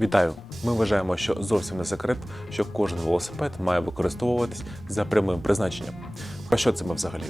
Вітаю! Ми вважаємо, що зовсім не секрет, що кожен велосипед має використовуватись за прямим призначенням. Про що це ми взагалі?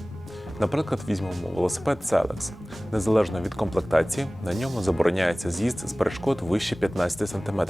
Наприклад, візьмемо велосипед Celex. Незалежно від комплектації, на ньому забороняється з'їзд з перешкод вище 15 см.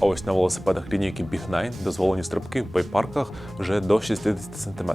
А ось на велосипедах лінійки Big 9 дозволені стрибки в байпарках вже до 60 см.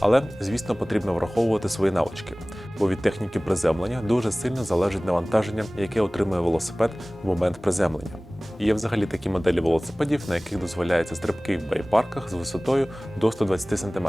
Але, звісно, потрібно враховувати свої навички, бо від техніки приземлення дуже сильно залежить навантаження, яке отримує велосипед в момент приземлення. І є взагалі такі моделі велосипедів, на яких дозволяються стрибки в байпарках з висотою до 120 см.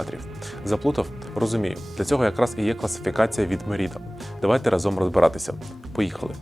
Заплутав? Розумію. Для цього якраз і є класифікація від Merida. Давайте разом розбиратися. Поїхали.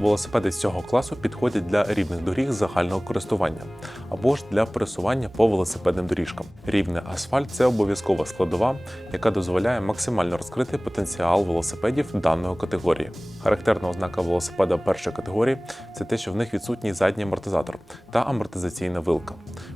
Велосипеди з цього класу підходять для рівних доріг загального користування або ж для пересування по велосипедним доріжкам. Рівний асфальт це обов'язкова складова, яка дозволяє максимально розкрити потенціал велосипедів даної категорії. Характерна ознака велосипеда першої категорії це те, що в них відсутній задній амортизатор та амортизаційна вилка.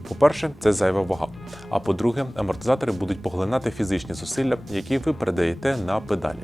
По-перше, це зайва вага. А по-друге, амортизатори будуть поглинати фізичні зусилля, які ви передаєте на педалі.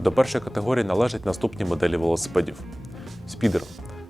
До першої категорії належать наступні моделі велосипедів. Спідер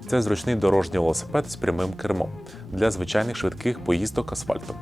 це зручний дорожній велосипед з прямим кермом для звичайних швидких поїздок асфальтом.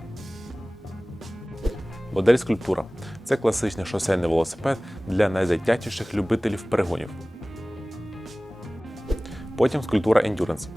Модель скульптура це класичний шосейний велосипед для найзатятіших любителів перегонів. Потім скульптура Endurance.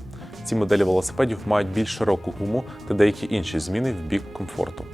Ці моделі велосипедів мають більш широку гуму та деякі інші зміни в бік комфорту.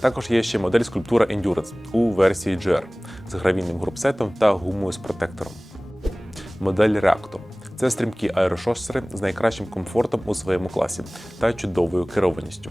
Також є ще модель скульптура Endurance у версії GR з гравійним групсетом та гумою з протектором модель Reacto. Це стрімкі аерошосери з найкращим комфортом у своєму класі та чудовою керованістю.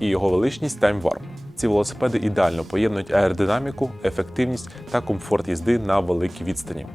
І його величність Time Warp. Ці велосипеди ідеально поєднують аеродинаміку, ефективність та комфорт їзди на великій відстані.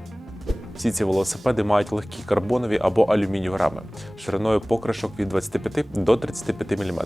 Всі ці велосипеди мають легкі карбонові або алюмінієві рами шириною покришок від 25 до 35 мм,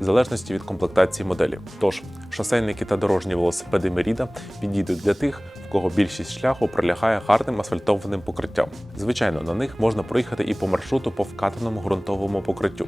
в залежності від комплектації моделі. Тож, шосейники та дорожні велосипеди Merida підійдуть для тих, в кого більшість шляху пролягає гарним асфальтованим покриттям. Звичайно, на них можна проїхати і по маршруту по вкатаному ґрунтовому покриттю,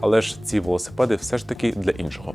але ж ці велосипеди все ж таки для іншого.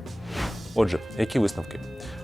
Отже, які висновки?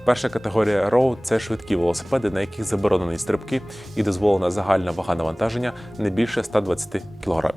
Перша категорія Road – це швидкі велосипеди, на яких заборонені стрибки і дозволена загальна вага навантаження не більше 120 кг.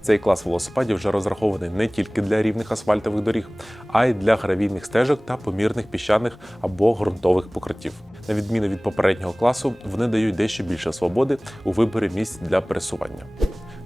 Цей клас велосипедів вже розрахований не тільки для рівних асфальтових доріг, а й для гравійних стежок та помірних піщаних або ґрунтових покриттів. На відміну від попереднього класу, вони дають дещо більше свободи у виборі місць для пересування.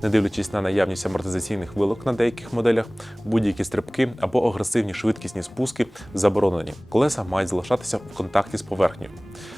Не дивлячись на наявність амортизаційних вилок на деяких моделях, будь-які стрибки або агресивні швидкісні спуски заборонені. Колеса мають залишатися в контакті з поверхнею,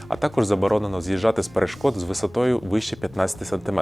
а також заборонено з'їжджати з перешкод з висотою вище 15 см.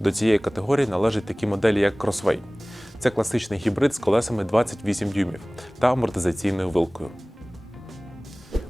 До цієї категорії належать такі моделі, як Crossway. Це класичний гібрид з колесами 28 дюймів та амортизаційною вилкою.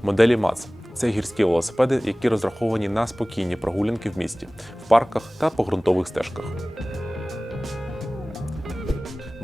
Моделі МАЦ це гірські велосипеди, які розраховані на спокійні прогулянки в місті, в парках та по ґрунтових стежках.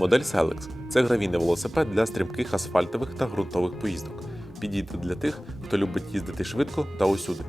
Модель Celex – це гравійний велосипед для стрімких асфальтових та ґрунтових поїздок. Підійде для тих, хто любить їздити швидко та усюди.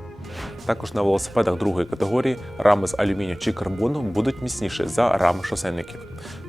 Також на велосипедах другої категорії рами з алюмінію чи карбону будуть міцніші за рами шосейників.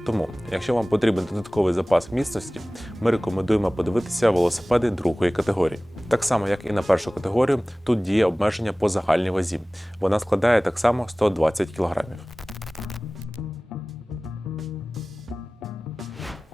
Тому, якщо вам потрібен додатковий запас міцності, ми рекомендуємо подивитися велосипеди другої категорії. Так само, як і на першу категорію, тут діє обмеження по загальній вазі. Вона складає так само 120 кг.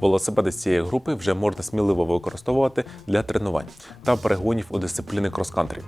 Велосипеди з цієї групи вже можна сміливо використовувати для тренувань та перегонів у дисципліни крос-кантрі.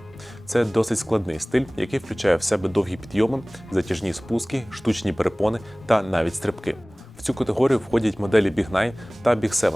Це досить складний стиль, який включає в себе довгі підйоми, затяжні спуски, штучні перепони та навіть стрибки. В цю категорію входять моделі Big 9 та Big 7.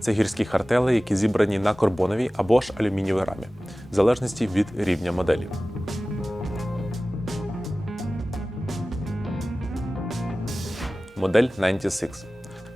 Це гірські хартели, які зібрані на карбоновій або ж алюмінієвій рамі, в залежності від рівня моделі. Модель 96.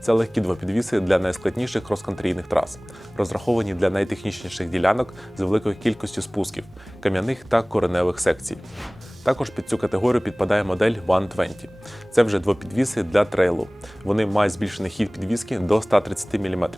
Це легкі двопідвіси для найскладніших крос-кантрійних трас, розраховані для найтехнічніших ділянок з великою кількістю спусків, кам'яних та кореневих секцій. Також під цю категорію підпадає модель 120. Це вже двопідвіси для трейлу. Вони мають збільшений хід підвіски до 130 мм,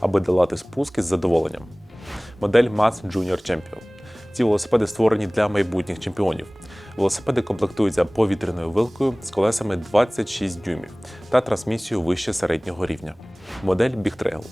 аби долати спуски з задоволенням. Модель Maz Junior Champion. Ці велосипеди створені для майбутніх чемпіонів. Велосипеди комплектуються повітряною вилкою з колесами 26 дюймів та трансмісією вище середнього рівня. Модель Big Trail.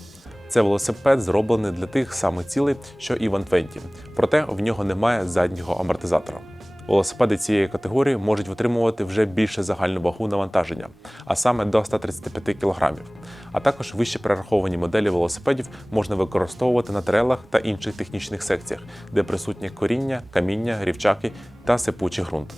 Це велосипед зроблений для тих самих цілей, що і One 20, проте в нього немає заднього амортизатора. Велосипеди цієї категорії можуть витримувати вже більше загальну вагу навантаження, а саме до 135 кг. А також вище перераховані моделі велосипедів можна використовувати на трелах та інших технічних секціях, де присутнє коріння, каміння, рівчаки та сипучий ґрунт.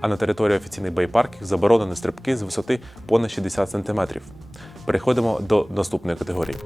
А на території офіційних байпарків заборонені стрибки з висоти понад 60 см. Переходимо до наступної категорії.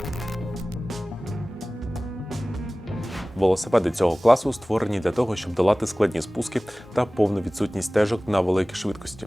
Велосипеди цього класу створені для того, щоб долати складні спуски та повну відсутність стежок на великій швидкості.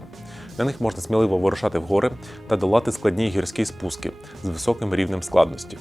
На них можна сміливо вирушати в гори та долати складні гірські спуски з високим рівнем складності.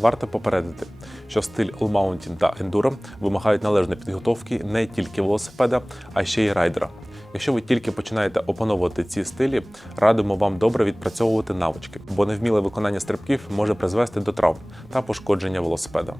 Варто попередити, що стиль All Mountain та Enduro вимагають належної підготовки не тільки велосипеда, а ще й райдера. Якщо ви тільки починаєте опановувати ці стилі, радимо вам добре відпрацьовувати навички, бо невміле виконання стрибків може призвести до травм та пошкодження велосипеда.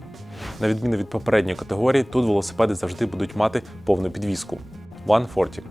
На відміну від попередньої категорії, тут велосипеди завжди будуть мати повну підвіску. 140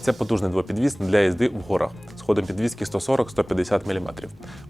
це потужний двопідвіз для їзди в горах з ходом підвіски 140-150 мм.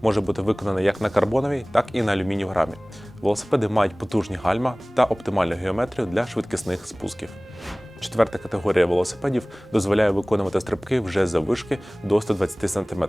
Може бути виконаний як на карбоновій, так і на алюмінієвій рамі. Велосипеди мають потужні гальма та оптимальну геометрію для швидкісних спусків. Четверта категорія велосипедів дозволяє виконувати стрибки вже за вишки до 120 см.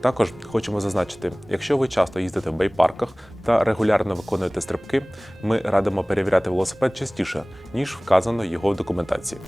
Також хочемо зазначити, якщо ви часто їздите в бейпарках та регулярно виконуєте стрибки, ми радимо перевіряти велосипед частіше, ніж вказано його в документації.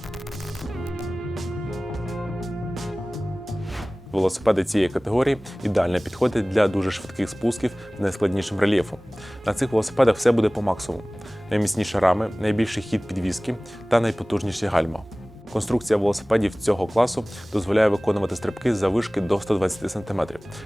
Велосипеди цієї категорії ідеально підходять для дуже швидких спусків з найскладнішим рельєфом. На цих велосипедах все буде по максимуму: найміцніші рами, найбільший хід підвіски та найпотужніші гальма. Конструкція велосипедів цього класу дозволяє виконувати стрибки за вишки до 120 см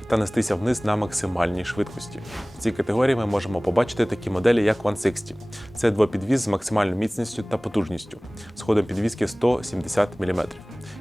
та нестися вниз на максимальній швидкості. В цій категорії ми можемо побачити такі моделі, як 160. Це двопідвіз з максимальною міцністю та потужністю, з ходом підвіски 170 мм.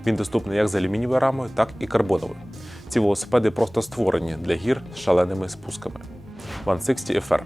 Він доступний як з алюмінієвою рамою, так і карбоновою. Ці велосипеди просто створені для гір з шаленими спусками. 160 FR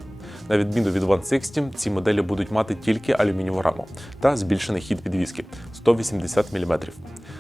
на відміну від 160, ці моделі будуть мати тільки алюмінієву раму та збільшений хід підвіски 180 мм.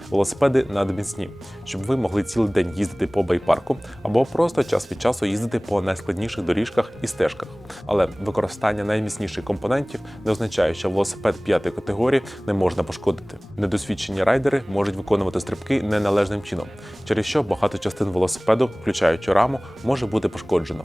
Велосипеди надміцні, щоб ви могли цілий день їздити по байпарку або просто час від часу їздити по найскладніших доріжках і стежках. Але використання найміцніших компонентів не означає, що велосипед п'ятої категорії не можна пошкодити. Недосвідчені райдери можуть виконувати стрибки неналежним чином, через що багато частин велосипеду, включаючи раму, може бути пошкоджено.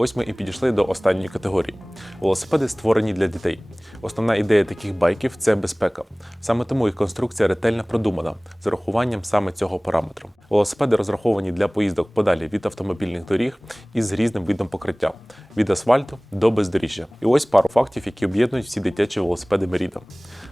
Ось ми і підійшли до останньої категорії. Велосипеди створені для дітей. Основна ідея таких байків це безпека. Саме тому їх конструкція ретельно продумана з урахуванням саме цього параметру. Велосипеди розраховані для поїздок подалі від автомобільних доріг із різним видом покриття від асфальту до бездоріжжя. І ось пару фактів, які об'єднують всі дитячі велосипеди Merida.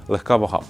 Легка вага.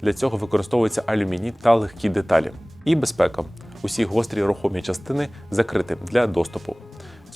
Для цього використовується алюміній та легкі деталі. І безпека. Усі гострі рухомі частини закриті для доступу.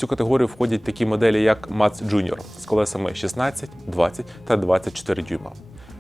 Цю категорію входять такі моделі, як Mats Junior з колесами 16, 20 та 24 дюйма.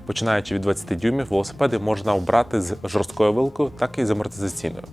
Починаючи від 20 дюймів, велосипеди можна обрати з жорсткою вилкою, так і з амортизаційною.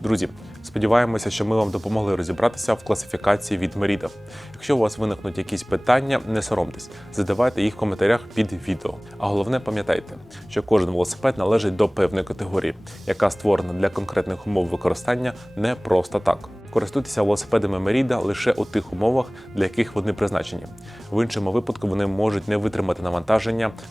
Друзі, сподіваємося, що ми вам допомогли розібратися в класифікації від Merida. Якщо у вас виникнуть якісь питання, не соромтесь, задавайте їх в коментарях під відео. А головне пам'ятайте, що кожен велосипед належить до певної категорії, яка створена для конкретних умов використання не просто так. Користуйтеся велосипедами Merida лише у тих умовах, для яких вони призначені. В іншому випадку вони можуть не витримати навантаження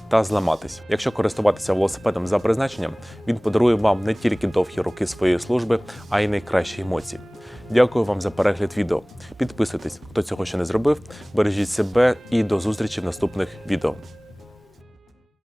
та зламатись. Якщо користуватися велосипедом за призначенням, він подарує вам не тільки довгі роки своєї служби, а й найкращі емоції. Дякую вам за перегляд відео. Підписуйтесь, хто цього ще не зробив. Бережіть себе і до зустрічі в наступних відео.